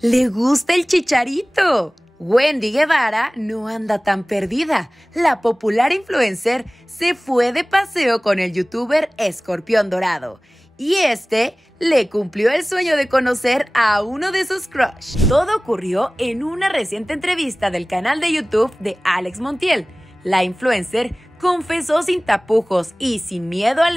Le gusta el chicharito. Wendy Guevara no anda tan perdida. La popular influencer se fue de paseo con el youtuber Escorpión Dorado. Y este le cumplió el sueño de conocer a uno de sus crush. Todo ocurrió en una reciente entrevista del canal de YouTube de Alex Montiel. La influencer confesó sin tapujos y sin miedo al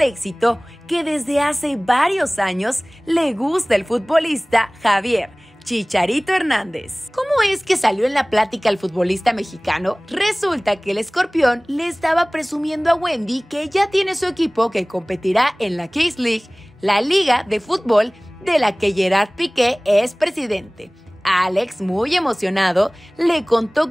éxito que desde hace varios años le gusta el futbolista Javier Chicharito Hernández. ¿Cómo es que salió en la plática el futbolista mexicano? Resulta que el escorpión le estaba presumiendo a Wendy que ya tiene su equipo que competirá en la Case League, la liga de fútbol de la que Gerard Piqué es presidente. Alex, muy emocionado, le contó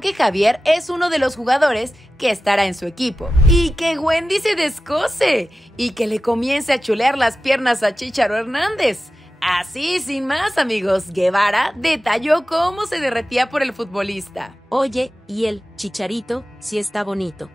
que Javier es uno de los jugadores que estará en su equipo y que Wendy se descose y que le comience a chulear las piernas a Chicharo Hernández. Así, sin más amigos, Guevara detalló cómo se derretía por el futbolista. Oye, y el chicharito, si está bonito.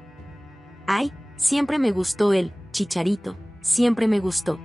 Ay, siempre me gustó el chicharito, siempre me gustó.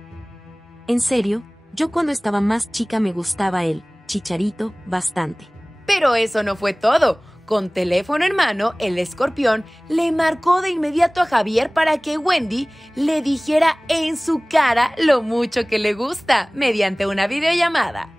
En serio, yo cuando estaba más chica me gustaba el chicharito bastante. Pero eso no fue todo. Con teléfono en mano, el escorpión le marcó de inmediato a Javier para que Wendy le dijera en su cara lo mucho que le gusta mediante una videollamada.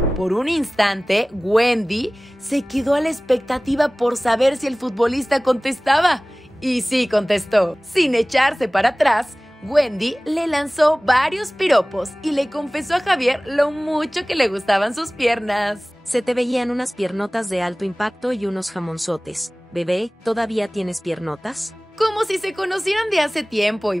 Por un instante, Wendy se quedó a la expectativa por saber si el futbolista contestaba. Y sí contestó, sin echarse para atrás, Wendy le lanzó varios piropos y le confesó a Javier lo mucho que le gustaban sus piernas. Se te veían unas piernotas de alto impacto y unos jamonzotes. Bebé, ¿todavía tienes piernotas? Como si se conocieran de hace tiempo y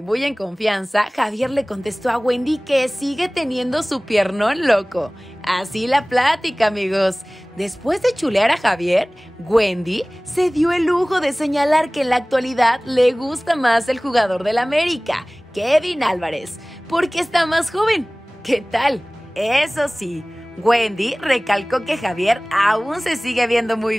muy en confianza, Javier le contestó a Wendy que sigue teniendo su piernón loco. Así la plática, amigos. Después de chulear a Javier, Wendy se dio el lujo de señalar que en la actualidad le gusta más el jugador del América, Kevin Álvarez, porque está más joven. ¿Qué tal? Eso sí, Wendy recalcó que Javier aún se sigue viendo muy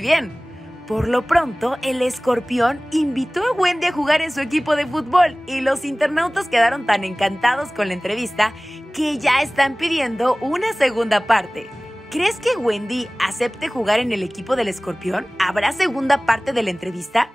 bien por lo pronto, el escorpión invitó a Wendy a jugar en su equipo de fútbol y los internautas quedaron tan encantados con la entrevista que ya están pidiendo una segunda parte. ¿Crees que Wendy acepte jugar en el equipo del escorpión? ¿Habrá segunda parte de la entrevista?